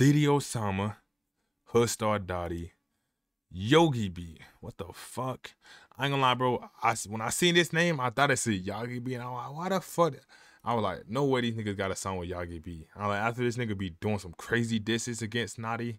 DD Osama, Hoodstar Dotty, Yogi B. What the fuck? I ain't gonna lie, bro. I when I seen this name, I thought it said Yogi B, and I was like, why the fuck? I was like, no way these niggas got a song with Yogi B. I was like, after this nigga be doing some crazy disses against Notti,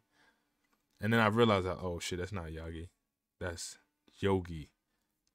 and then I realized that, oh shit, that's not Yogi, that's Yogi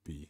B.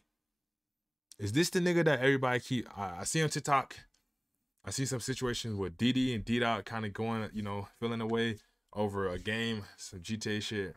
Is this the nigga that everybody keep? I, I see on TikTok. I see some situations with DD and D Dot kind of going, you know, feeling away over a game, some GTA shit.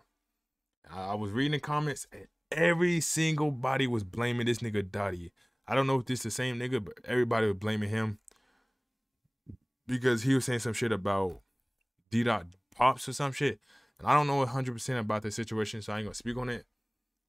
I, was reading the comments and every single body was blaming this nigga Dotty. I don't know if this is the same nigga, but everybody was blaming him because he was saying some shit about D Dot pops or some shit. And I don't know 100% about the situation, so I ain't gonna speak on it.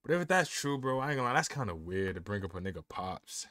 But if that's true, bro, I ain't gonna lie, that's kind of weird to bring up a nigga pops.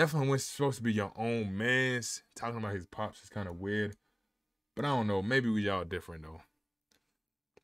Definitely when it's supposed to be your own man's talking about his pops is kind of weird. But I don't know, maybe we y'all different though.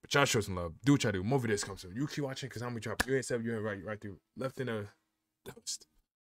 But y'all show some love. Do what y'all do. More videos come soon. You keep watching because I'm gonna drop. You ain't seven, you ain't right, right through, left in the dust.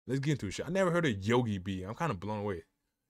Let's get into it. Shit. I never heard of Yogii B. I'm kind of blown away.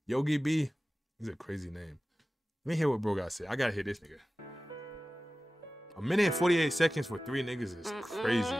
Yogii B. He's a crazy name. Let me hear what bro got to say. I gotta hear this nigga. A minute and 48 seconds for three niggas is crazy.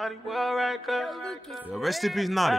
Yo, rest in peace, Notti.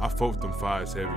I fought them fives heavy.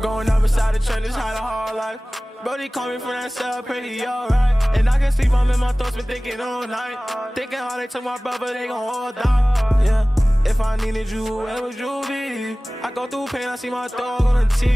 Going up inside the trenches, had a hard life. Brody call me from that cell, pretty alright. And I can sleep, I'm in my thoughts, been thinking all night. Thinking how they took my brother, they gon' hold out. Yeah. If I needed you, where would you be? I go through pain, I see my dog on the T.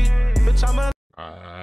Bitch, I'm a. Uh,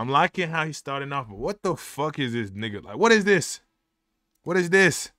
I'm liking how he's starting off, but what the fuck is this nigga? Like, what is this? What is this?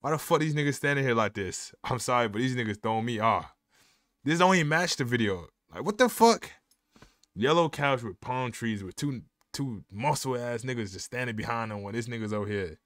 Why the fuck these niggas standing here like this? I'm sorry, but these niggas throwing me off. This don't even match the video. Like, what the fuck? Yellow couch with palm trees with two two muscle ass niggas just standing behind them when this nigga's over here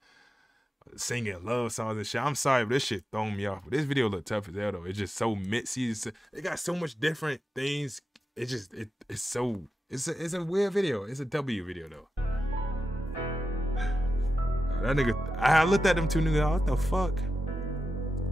singing love songs and shit. I'm sorry, but this shit throwing me off. But this video look tough as hell though. It's just so mixy. It got so much different things. It just it it's so it's a it's a weird video. It's a W video though. That nigga, I looked at them two niggas. What the fuck?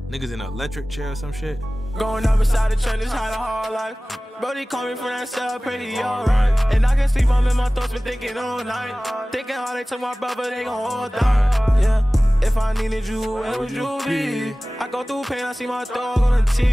Niggas in an electric chair or some shit. Going up inside the trenches, had a hard life. Brody call me from that cell, pretty alright. And I can sleep, I'm in my thoughts, been thinking all night. Thinking how they took my brother, they gon' hold out. Yeah. If I needed you, where would you be? I go through pain, I see my dog on the T.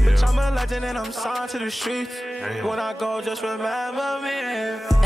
Bitch, I'm a legend and I'm signed to the streets. When I go, just remember me.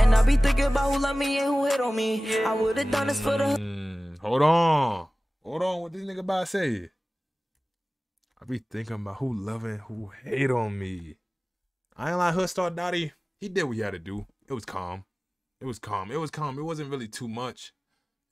And I be thinking about who love me and who hit on me. I would've done this for the. Mm, hold on. Hold on. What this nigga about to say? I be thinking about who loving, who hate on me. I ain't like Hoodstar Dotty. He did what he had to do. It was calm. It was calm. It was calm. It wasn't really too much.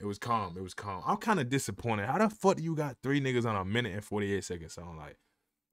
It was calm. It was calm. I'm kind of disappointed. How the fuck you got three niggas on a minute and 48 second song? Like,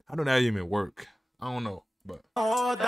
how do that even work? I don't know, but. Oh, out,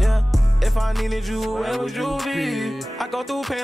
yeah. If I needed you, where would you be? I go through pain.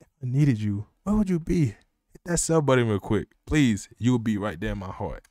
If I needed you, where would you be? Hit that sub button real quick. Please, you will be right there in my heart.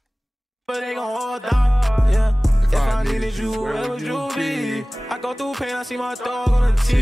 But they gon' hold out, oh, yeah. If I needed you, where would you be? I go through pain, I see my dog on the T.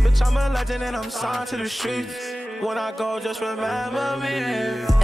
Bitch, I'm a legend and I'm signed to the streets. When I go, just remember me.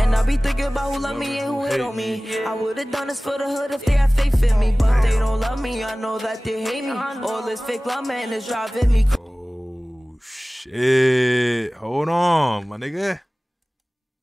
And I be thinking about who love me and who hate on me. I would've done this for the hood if they had faith in me. But they don't love me, I know that they hate me. All this fake love, man, is driving me crazy. Oh, shit. Hold on, my nigga.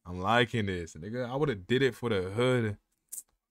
I'm liking this. Nigga, I would've did it for the hood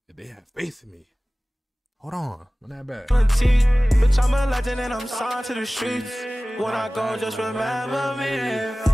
if they had faith in me. Hold on, not that bad. Bitch, I'm a legend and I'm signed to the streets. When I go, just remember me.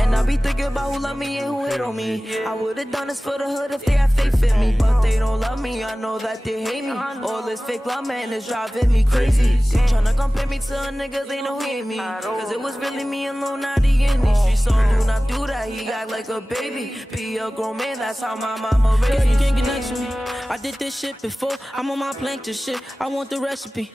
And I be thinking about who love me and who hate on me. I would've done this for the hood if they had faith in me. But they don't love me, I know that they hate me. All this fake love, man, is driving me crazy. They tryna compare me to a nigga, they he ain't me. Cause it was really me and Lil Notti in streets. So do not do that, he act like a baby. Be a grown man, that's how my mama raised You can't get next to me. I did this shit before. I'm on my plank to shit. I want the recipe.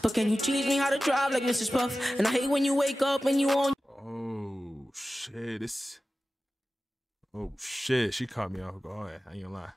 But can you teach me how to drive like Mrs. Puff? And I hate when you wake up and you on. Oh, shit. This. Oh, shit. She caught me off guard. I ain't gonna lie.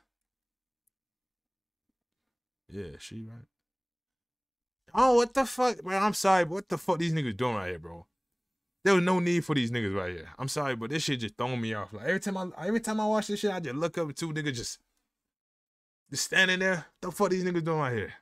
Yeah, she right. Oh, what the fuck, bro? I'm sorry, but what the fuck these niggas doing right here, bro? There was no need for these niggas right here. I'm sorry, but this shit just throwing me off. Like every time I every time I watch this shit, I just look up at two niggas just just standing there. The fuck these niggas doing right here?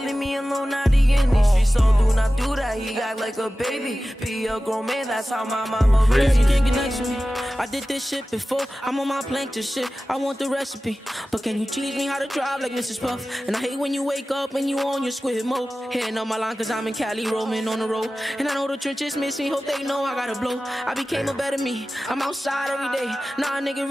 Leave me alone, not the in these streets, so do not do that. He act like a baby. Be a grown man, that's how my mama raised You me. can't get next to me. I did this shit before. I'm on my plank to shit. I want the recipe. But can you teach me how to drive like Mrs. Puff? And I hate when you wake up and you on your squid mode. Hitting on my line cause I'm in Cali roaming on the road. And I know the trenches miss me. Hope they know I gotta blow. I became a better me. I'm outside every day. Nah, nigga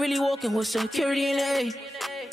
really walking with security in the A.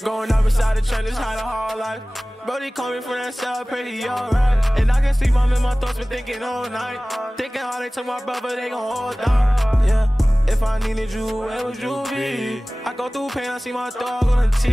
Going up inside the trenches, had a hard life. Brody call me from that cell, pretty alright. And I can sleep, I'm in my thoughts, been thinking all night. Thinking how they took my brother, they gon' hold down. Yeah. If I needed you, where would you be? I go through pain, I see my dog on the T.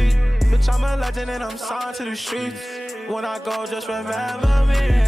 Bitch, I'm a legend and I'm signed to the streets. When I go, just remember me.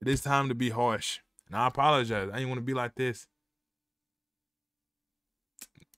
it is time to be harsh. And I apologize. I didn't want to be like this.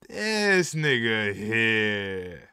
This nigga here.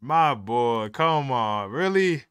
My boy, come on. Really?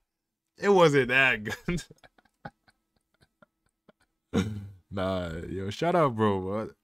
It wasn't that good. nah, yo, shout out, bro. What?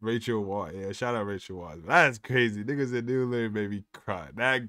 Rachel Watt. Yeah, shout out Rachel Watt. That's crazy. Niggas that do literally made me cry. That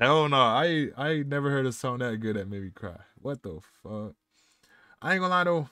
hell no. I I ain't never heard a song that good that made me cry. What the fuck? I ain't gonna lie though.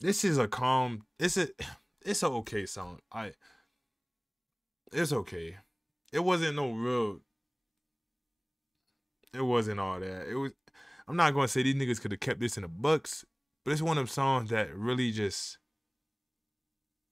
This is a calm. It's a it's a okay song. I it's okay. It wasn't no real. It wasn't all that. It was. I'm not gonna say these niggas could have kept this in the books, but it's one of them songs that really just.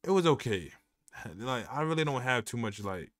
It was okay. Like I really don't have too much like.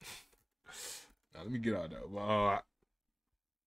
Let me get out there. Uh,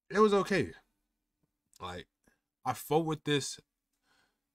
it was okay. Like I fought with this.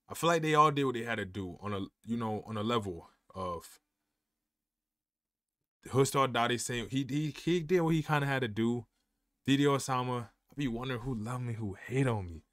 I feel like they all did what they had to do on a you know on a level of Hoodstar Dotty saying he he he did what he kind of had to do. DD Osama, I be wondering who love me, who hate on me.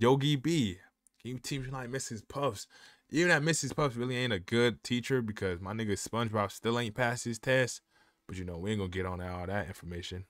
Yogii B, can you teach me like Mrs. Puffs? Even that Mrs. Puffs really ain't a good teacher because my nigga SpongeBob still ain't passed his test. But you know we ain't gonna get on all that information.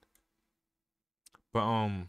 But um,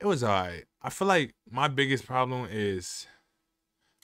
it was alright. I feel like my biggest problem is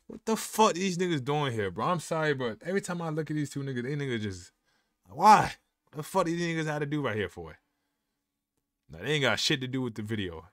what the fuck these niggas doing here, bro. I'm sorry, but every time I look at these two niggas, they niggas just why? What the fuck these niggas had to do right here for? it. Now they ain't got shit to do with the video.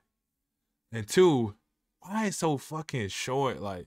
And two, why it's so fucking short? Like,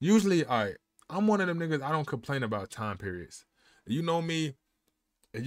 usually, alright, I'm one of them niggas. I don't complain about time periods. You know me.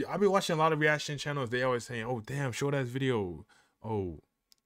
I be watching a lot of reaction channels. They always saying, "Oh damn, short ass video." Oh,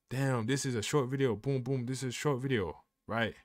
damn, this is a short video. Boom, boom, this is a short video, right?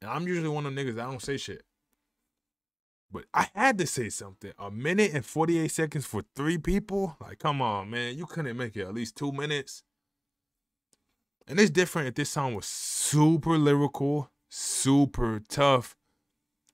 And I'm usually one of them niggas that don't say shit. But I had to say something. A minute and 48 seconds for three people? Like, come on, man. You couldn't make it at least two minutes. And it's different if this song was super lyrical, super tough,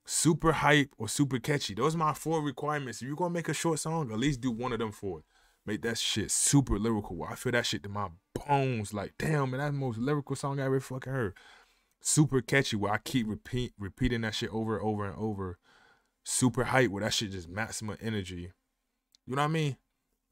super hype, or super catchy. Those are my four requirements. If you're gonna make a short song, at least do one of them for it. Make that shit super lyrical. I feel that shit to my bones. Like, damn, man, that's the most lyrical song I ever fucking heard. Super catchy where I keep repeat repeating that shit over and over and over. Super hype where that shit just maximum energy. You know what I mean?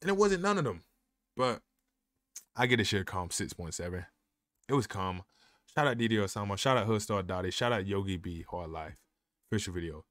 And it wasn't none of them. But I get a shit calm 6.7. It was calm. Shout out DD Osama. Shout out Hoodstar Dotty. Shout out Yogii B. Hard Life. Official video.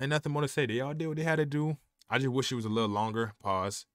Ain't nothing more to say. They all did what they had to do. I just wish it was a little longer. Pause.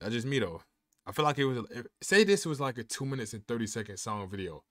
That's just me though. I feel like it was. If, say this was like a two minutes and thirty second song video,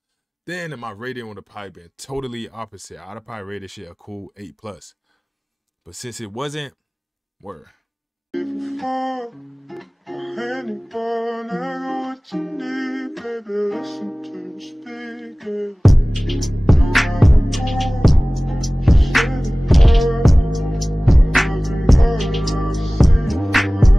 then my rating would have probably been totally opposite. I'd have probably rated shit a cool eight plus. But since it wasn't, word.